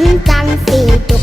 นจังสี่จุก